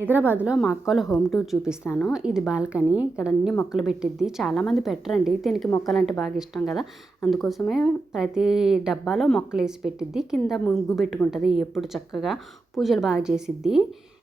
హైదరాబాద్లో మా అక్కల హోమ్ టూర్ చూపిస్తాను. ఇది బాల్కనీ. ఇక్కడ అన్ని మొక్కలు పెట్టిద్ది. చాలామంది పెట్టరండి. దీనికి మొక్కలంటే బాగా ఇష్టం కదా. అందుకోసమే ప్రతి డబ్బాలో మొక్కలు వేసి పెట్టిద్ది. కింద ముగ్గు పెట్టుకుంటుంది. ఎప్పుడు చక్కగా పూజలు బాగా చేసిద్ది.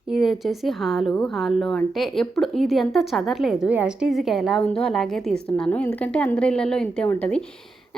ఇది వచ్చేసి హాలు. హాల్లో అంటే ఎప్పుడు ఇది అంతా చదరలేదు. యాస్టీజీకి ఎలా ఉందో అలాగే తీస్తున్నాను. ఎందుకంటే అందరి ఇళ్ళల్లో ఇంతే ఉంటుంది.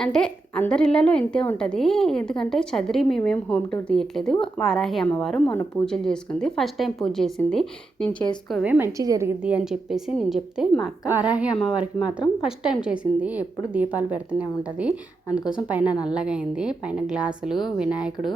అంటే అందరి ఇళ్ళలో ఇంతే ఉంటుంది. ఎందుకంటే చదిరి మేమేం హోమ్ టూర్ తీయట్లేదు. వారాహి అమ్మవారు మొన్న పూజలు చేసుకుంది. ఫస్ట్ టైం పూజ చేసింది. నేను చేసుకోవే మంచి జరిగిద్ది అని చెప్పేసి నేను చెప్తే మా అక్క వారాహి అమ్మవారికి మాత్రం ఫస్ట్ టైం చేసింది. ఎప్పుడు దీపాలు పెడుతూనే ఉంటుంది. అందుకోసం పైన నల్లగా అయింది. పైన గ్లాసులు వినాయకుడు.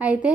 అయితే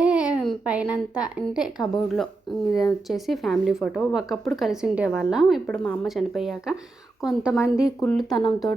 పైనంతా అంటే కబోర్డ్లో ఇది వచ్చేసి ఫ్యామిలీ ఫోటో. ఒకప్పుడు కలిసి ఉండేవాళ్ళం. ఇప్పుడు మా అమ్మ చనిపోయాక కొంతమంది కుళ్ళుతనంతో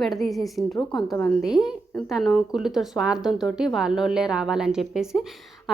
విడదీసేసిండ్రు కొంతమంది. తను కుళ్ళుతో స్వార్థంతో వాళ్ళోళ్ళే రావాలని చెప్పేసి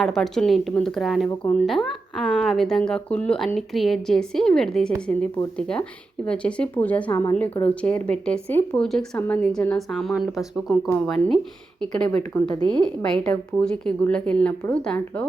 ఆడపడుచుల్ని ఇంటి ముందుకు రానివ్వకుండా ఆ విధంగా కుళ్ళు అన్ని క్రియేట్ చేసి విడదీసేసింది పూర్తిగా. ఇవి వచ్చేసి పూజా సామాన్లు. ఇక్కడ ఒక చైర్ పెట్టేసి పూజకి సంబంధించిన సామాన్లు పసుపు కుంకుమ అవన్నీ ఇక్కడే పెట్టుకుంటుంది. బయట పూజకి గుళ్ళకి వెళ్ళినప్పుడు దాంట్లో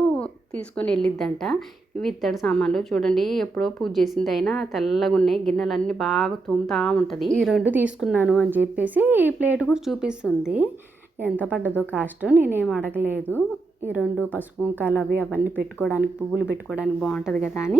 తీసుకొని వెళ్ళిద్దంట. ఇవి ఇత్తడి సామాన్లు చూడండి ఎప్పుడో పూజ చేసింది అయినా తెల్లగా ఉన్నాయి గిన్నెలన్నీ బాగా తోముతా ఉంటుంది. ఈ రెండు తీసుకున్నాను అని చెప్పేసి ఈ ప్లేట్ కూడా చూపిస్తుంది. ఎంత పడ్డదో కాస్ట్ నేనేం అడగలేదు. ఈ రెండు పసుపు కుంకాలు అవి అవన్నీ పెట్టుకోవడానికి పువ్వులు పెట్టుకోవడానికి బాగుంటుంది కదా అని.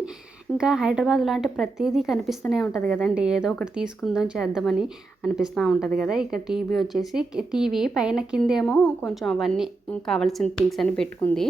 ఇంకా హైదరాబాద్లో అంటే ప్రతిదీ కనిపిస్తూనే ఉంటుంది కదండి. ఏదో ఒకటి తీసుకుందాం చేద్దామని అనిపిస్తూ ఉంటుంది కదా. ఇక టీవీ వచ్చేసి టీవీ పైన కిందేమో కొంచెం అవన్నీ కావాల్సిన థింగ్స్ అని పెట్టుకుంది.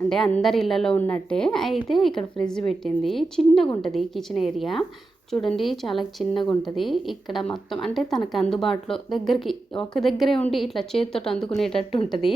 అంటే అందరి ఇళ్ళలో ఉన్నట్టే అయితే ఇక్కడ ఫ్రిడ్జ్ పెట్టింది. చిన్నగా ఉంటుంది కిచెన్ ఏరియా. చూడండి చాలా చిన్నగా ఉంటుంది. ఇక్కడ మొత్తం అంటే తనకు అందుబాటులో దగ్గరికి ఒక దగ్గరే ఉండి ఇట్లా చేతితో అందుకునేటట్టు ఉంటుంది.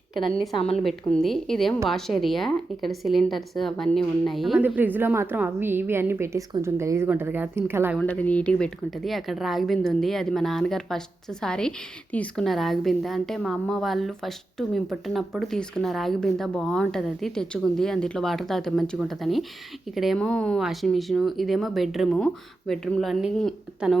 ఇక్కడ అన్ని సామాన్లు పెట్టుకుంది. ఇదేం వాష్ ఏరియా ఇక్కడ సిలిండర్స్ అవన్నీ ఉన్నాయి. మంది ఫ్రిడ్జ్లో మాత్రం అవి ఇవి అన్ని పెట్టేసి కొంచెం గలీజ్గా ఉంటుంది కదా. దీనికి అలా ఉండదు. నీట్గా పెట్టుకుంటుంది. అక్కడ రాగి బిందె ఉంది. అది మా నాన్నగారు ఫస్ట్ సారి తీసుకున్న రాగి బిందె. అంటే మా అమ్మ వాళ్ళు ఫస్ట్ మేము పుట్టినప్పుడు తీసుకున్న రాగి బిందె బాగుంటుంది అది. తెచ్చుకుంది. అందులో వాటర్ తాగితే మంచిగా ఉంటుందని. ఇక్కడేమో వాషింగ్ మిషన్ ఇదేమో బెడ్రూము బెడ్రూమ్లో అన్ని తను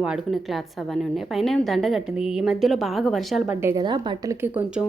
వాడుకునే క్లాత్స్ అవన్నీ ఉన్నాయి. పైన దండ కట్టింది. ఈ మధ్యలో బాగా వర్షాలు పడ్డాయి కదా. బట్టలకి కొంచెం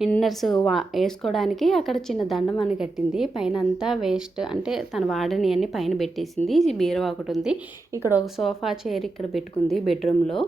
ఇన్నర్స్ వా వేసుకోవడానికి అక్కడ చిన్న దండం అని కట్టింది. పైన అంతా వేస్ట్ అంటే తను వాడని అన్ని పైన పెట్టేసింది. బీరువా ఒకటి ఉంది. ఇక్కడ ఒక సోఫా చైర్ ఇక్కడ పెట్టుకుంది బెడ్రూమ్లో.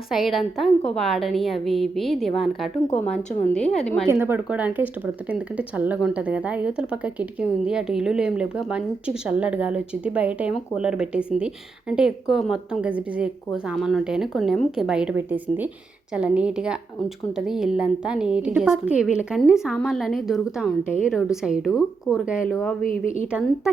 సైడ్ అంతా ఇంకో వాడని అవి ఇవి దివాన్ కాటు ఇంకో మంచం ఉంది. అది కింద పడుకోవడానికి ఇష్టపడుతుంది ఎందుకంటే చల్లగా ఉంటుంది కదా. యువతల పక్క కిటికీ ఉంది అటు ఇల్లు ఏం లేవుగా మంచిగా చల్లటి గాలి వచ్చింది. బయట ఏమో కూలర్ పెట్టేసింది. అంటే ఎక్కువ మొత్తం గజిబిజి ఎక్కువ సామాన్లు ఉంటాయని కొన్ని ఏమో బయట పెట్టేసింది. చాలా నీట్గా ఉంచుకుంటుంది ఇల్లంతా నీట్గా పక్క వీళ్ళకి అన్ని సామాన్లు అనేవి దొరుకుతూ ఉంటాయి. రోడ్డు సైడు కూరగాయలు అవి ఇవి. వీటంతా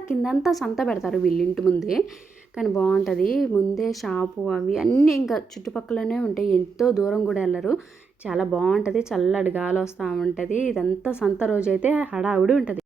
కిందంతా సంత పెడతారు వీళ్ళ ఇంటి ముందే. కానీ బాగుంటుంది. ముందే షాపు అవి అన్నీ ఇంకా చుట్టుపక్కలనే ఉంటాయి. ఎంతో దూరం కూడా వెళ్ళరు. చాలా బాగుంటుంది. చల్లటి గాలి వస్తూ ఉంటుంది. ఇదంతా సంత రోజు అయితే హడావుడి ఉంటుంది.